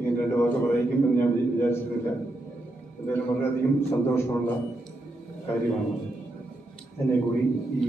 ഇങ്ങനെ രണ്ട് വാക്ക് പറയിക്കും എന്ന് ഞാൻ വിചാരിച്ചിരുന്നില്ല. എന്തായാലും വളരെയധികം സന്തോഷമുള്ള കാര്യമാണ്. എന്നെ കൂടി ഈ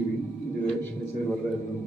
ഇതിൽ ക്ഷണിച്ചതിൽ വളരെയധികം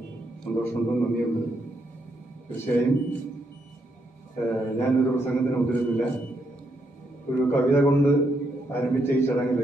സന്തോഷമുണ്ട് നന്ദിയുണ്ട്. തീർച്ചയായും ഞാനൊരു പ്രസംഗത്തിന് മുതിരുന്നില്ല. ഒരു കവിത കൊണ്ട് ആരംഭിച്ച ഈ ചടങ്ങിൽ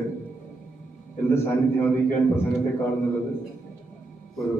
എന്റെ സാന്നിധ്യം അറിയിക്കാൻ പ്രസംഗത്തെക്കാൾ ഒരു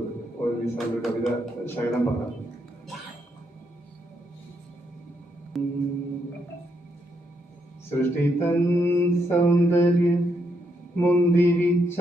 ഒരു കവിത ശകലം പറയാം. സൃഷ്ടി തൻ സൗന്ദര്യ മുന്തിരിച്ചാറിനായി.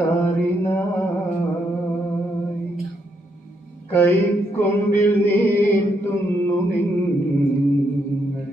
കൈക്കൊമ്പിൽ നീട്ടുന്നു നിങ്ങൾ.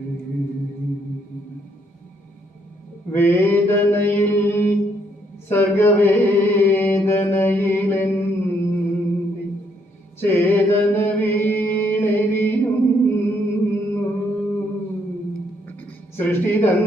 വേദനയിൽ സകവേദനയിലെന്തി ചേതന സൃഷ്ടിതൻ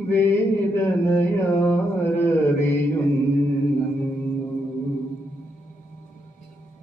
വേദനയാരറിയുന്നു.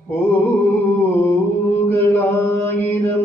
പൂകളായിരം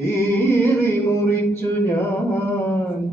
കീറി മുറിച്ചു ഞാൻ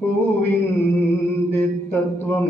പൂവിന്റെ തത്വം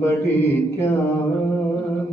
പഠിക്കാൻ.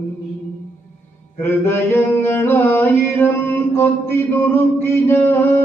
ഹൃദയങ്ങളായിരം കൊത്തി നുറുക്കി ഞാൻ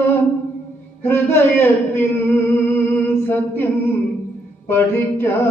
ഹൃദയത്തിൻ സത്യം പഠിക്കാൻ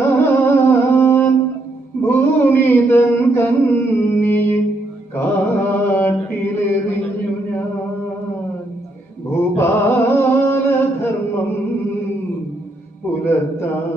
ഭൂമി തൻ കന്നിയെ കാട്ടിലെറിഞ്ഞു ഞാൻ. ഭൂപാലധർമ്മം പുലർത്താൻ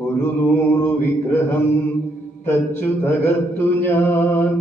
ഒരു നൂറു വിഗ്രഹം തച്ചു തകർത്തു ഞാൻ.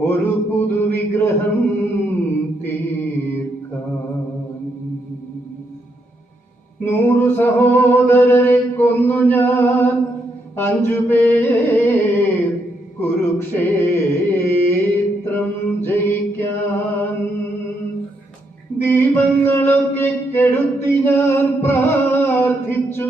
ഒരു പുതു വിഗ്രഹം നൂറു സഹോദരരെ കൊന്നു ഞാൻ അഞ്ചു പേർ കുരുക്ഷേത്രം ജയിക്കാൻ. ദീപങ്ങളൊക്കെ കെടുത്തി ഞാൻ പ്രാർത്ഥിച്ചു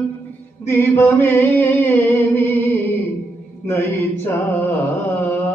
ദീപമേ നീ നയിച്ചാലും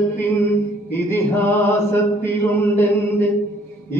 യുഗത്തിൻ ഇതിഹാസത്തിലുണ്ടെന്റെ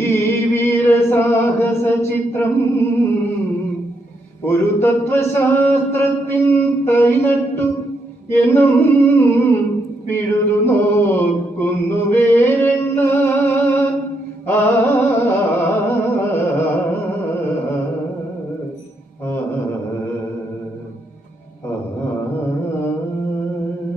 ഈ വീരസാഹസ ചിത്രം ഒരു തത്വശാസ്ത്രത്തിൻ തൈനട്ടു എന്നും പിഴുതു നോക്കുന്നു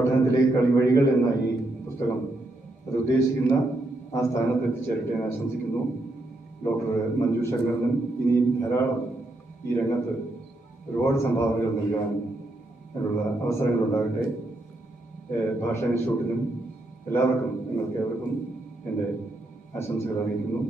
പഠനത്തിലെ കളിവഴികൾ എന്ന ഈ പുസ്തകം അത് ഉദ്ദേശിക്കുന്ന ആ സ്ഥാനത്ത് എത്തിച്ചേരട്ടെ എന്ന് ആശംസിക്കുന്നു. ഡോക്ടർ മഞ്ജു ശങ്കരനും ഇനിയും ധാരാളം ഈ രംഗത്ത് ഒരുപാട് സംഭാവനകൾ നൽകാൻ അതിനുള്ള ഏഹ് ഭാഷാ ഇൻസ്റ്റിറ്റ്യൂട്ടിനും എല്ലാവർക്കും നിങ്ങൾക്ക് ഏവർക്കും എന്റെ ആശംസകൾ അറിയിക്കുന്നു.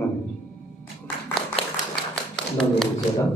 നന്ദി. നന്ദി ചേട്ടാ.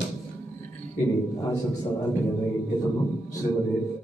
ഇനി ആശംസ അർപ്പിക്കുന്നതായി എത്തുന്നു ശ്രീമതി